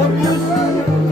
abuse.